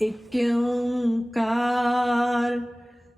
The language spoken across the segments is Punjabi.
ਇਕ ਓੰਕਾਰ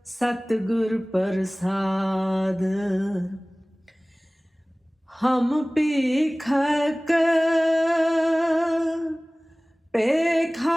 ਸਤਿਗੁਰ ਪ੍ਰਸਾਦ। ਹਮ ਭੀਖਕ ਪੇਖਾਰੀ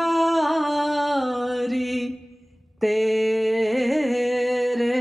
ਤੇਰੇ।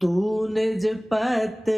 ਤੂੰ ਨਿਜ ਪਤ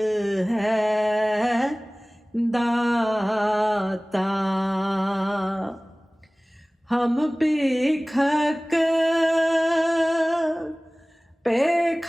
ਹੈ ਦਾਤਾ। ਹਮ ਭੀਖਕ ਪੇਖਾਰੀ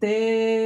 ਤੇਰੇ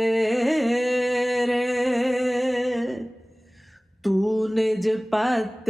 ਤੂੰ ਨਿਜ ਪਤ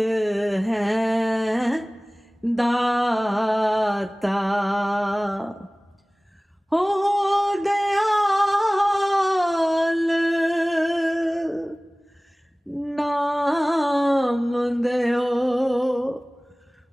ਹੈ ਦਾਤਾ ਹੋ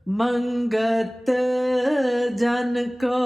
ਮੰਗਤ ਜਨ ਕੋ,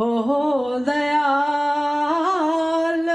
ਹੋ ਦਇਆਲ,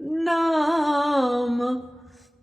ਨਾਮ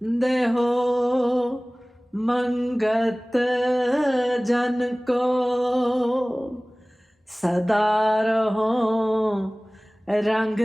ਦੇਹੋ ਮੰਗਤ ਜਨ ਕੋ। ਸਦਾ ਰਹੋ ਰੰਗ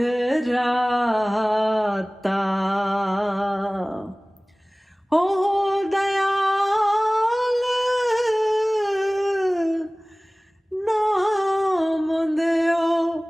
ਰਾਤਾ। ਹੋ ਦਇਆਲ ਨਾਮ ਦਿਓ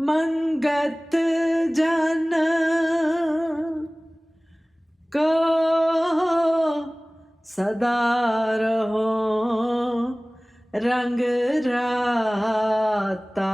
ਮੰਗਤ ਜਨ ਕੋ ਸਦਾ ਰਹੋ ਰੰਗ ਰਾਤਾ।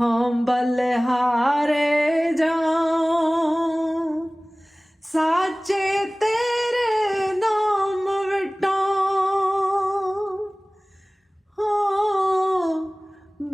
ਹਮ ਬਲਿਹਾਰੇ ਜਾਉ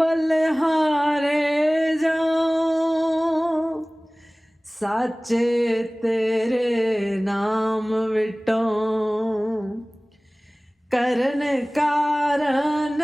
ਬਲਿਹਾਰੇ ਜਾਉ। ਸਾਚੇ ਤੇਰੇ ਨਾਮ ਵਿਟੋ ਕਰਨ ਕਾਰਨ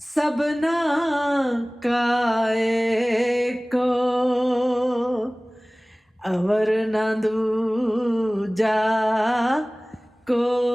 ਸਬਨਾ ਕਾਏ ਕੋ। ਅਵਰ ਨਾ ਦੂਜਾ ਕੋਈ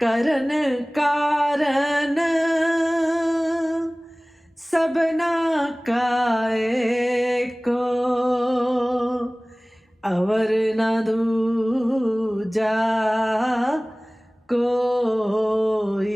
ਕਰਨ ਕਾਰਨ ਸਬਨਾ ਕਾਏ ਕੋ ਅਵਰ ਨਾ ਦੂਜਾ ਕੋਈ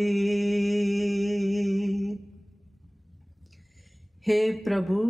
हे ਪ੍ਰਭੂ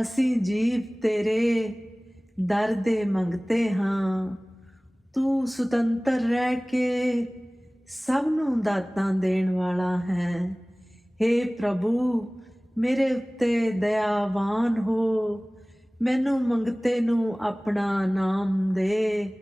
ਅਸੀਂ ਜੀਵ ਤੇਰੇ ਦਰ ਦੇ ਮੰਗਤੇ ਹਾਂ ਤੂੰ ਸੁਤੰਤਰ ਰਹਿ ਕੇ ਸਭ ਨੂੰ ਦਾਤਾਂ ਦੇਣ ਵਾਲਾ ਹੈ। हे ਪ੍ਰਭੂ, ਮੇਰੇ ਉੱਤੇ ਦਇਆਵਾਨ ਹੋ। ਮੈਨੂੰ ਮੰਗਤੇ ਨੂੰ ਆਪਣਾ ਨਾਮ ਦੇ,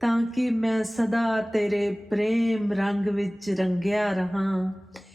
ਤਾਂ ਕਿ ਮੈਂ ਸਦਾ ਤੇਰੇ ਪ੍ਰੇਮ ਰੰਗ ਵਿੱਚ ਰੰਗਿਆ ਰਹਾ।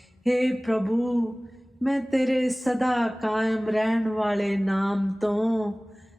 हे ਪ੍ਰਭੂ, ਮੈਂ ਤੇਰੇ ਸਦਾ ਕਾਇਮ ਰਹਿਣ ਵਾਲੇ ਨਾਮ ਤੋਂ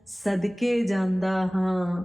ਸਦਕੇ ਜਾਂਦਾ ਹਾਂ।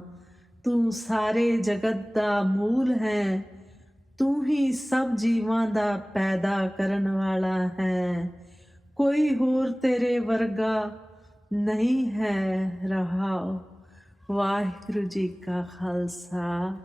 ਤੂੰ ਸਾਰੇ ਜਗਤ ਦਾ ਮੂਲ ਹੈ। ਤੂੰ ਹੀ ਸਭ ਜੀਵਾਂ ਦਾ ਪੈਦਾ ਕਰਨ ਵਾਲਾ ਹੈ। ਕੋਈ ਹੋਰ ਤੇਰੇ ਵਰਗਾ ਨਹੀਂ ਹੈ ਰਹਾਉ। ਵਾਹਿਗੁਰੂ ਜੀ ਕਾ ਖਾਲਸਾ,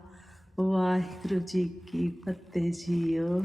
ਵਾਹਿਗੁਰੂ ਜੀ ਕੀ ਫਤਿਹ ਜੀਓ।